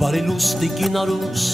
բարի լուստիկին արուս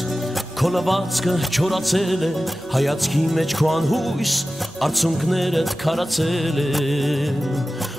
Քո լվացքը չորացել է հայացքի մեջ քո անհույս արցունքներդ քարացել են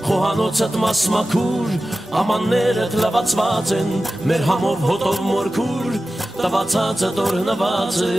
Խոհանոցդ մասմակուր ամաններդ լվացված են մեր համով հոտով մորքուր տվացածը տորնված է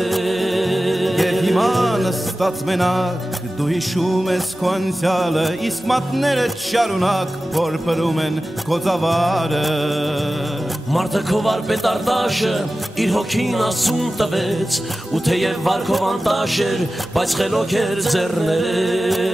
Եվ հիմա նստած մենակ դու հիշում ես քո անցյալը իսկ մատները շարունակ փորփրում են քո ծավալը Մարդը քո վարպետ արտաշը իր հոգին ասում տվեց ու թեև վարքով անտաշ էր բայց խելոք էր ձեռներ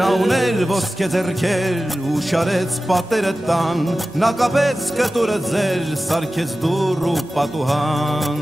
Նա ուներ ոսկե ձեռքեր ու շարեց պատերը տան նա կապեց կտուրը ձեր սարքեց դուր ու պատուհան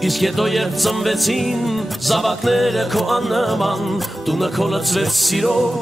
Իսկ հետո երբ ծնվեցին զավակները քո աննման տունը քո լծվեց սիրով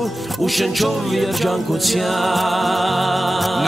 ու շնչով երջանկության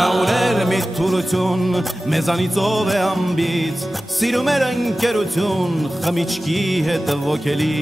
Նա ուներ մի թուրություն մեզանից ով է ամբից սիրում էր ընկերություն խմիչքի հետ ոգելի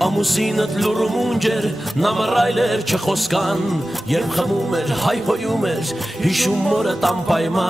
Ամուսինդ լուրում ունջեր, նա մռայլեր չխոսկան, երբ խմում էր, հայհոյում էր, հիշում մորը տամպայման։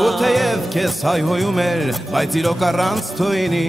Ու թեև քեզ հայհոյում էր, բայց իրոք առանց թույնի,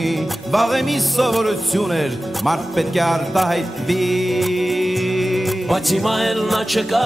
վաղեմի սովորություն էր, մարդ պետք է արտահայտվի։ Բայց հիմա էլ նա չկա,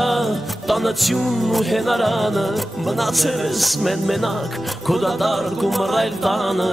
տանացյուն ու հենարանը, մնացել ես մեն մենակ, քո դադարկ ու մռայլ տանը։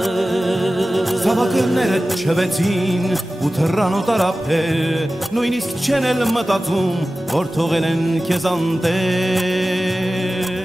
Զավակները չվեցին ու թռանոտ արափեր, նույնիսկ չեն էլ մտածում, որ թողել են քեզ անտեր։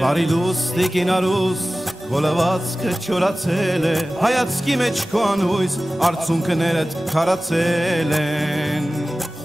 Բարի լուստիկին արուս, Գոլավացքը չորացել է, հայացքի մեջ քո անհույս, արցունքներդ քարացել են։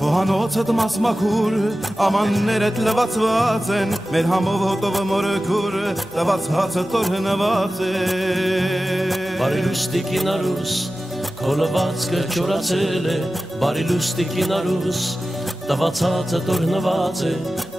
Խոհանոցդ մասմակուր, ամաններդ լվացված են, մեր համով հոտովը մորքուր, տված հացը տորհնված է։ Բարի լուստիկին արուս, քո լվացքը չորացել է, բարի լուստիկին արուս, տվացածը տորնված է,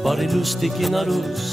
բարի լուստիկին արուս,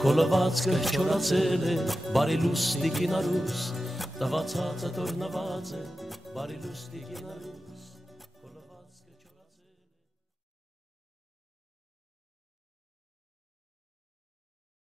քո լվացքը չորացել է, բարի լուստիկին արուս, տվացածը տորնված է, բարի լուստիկին արուս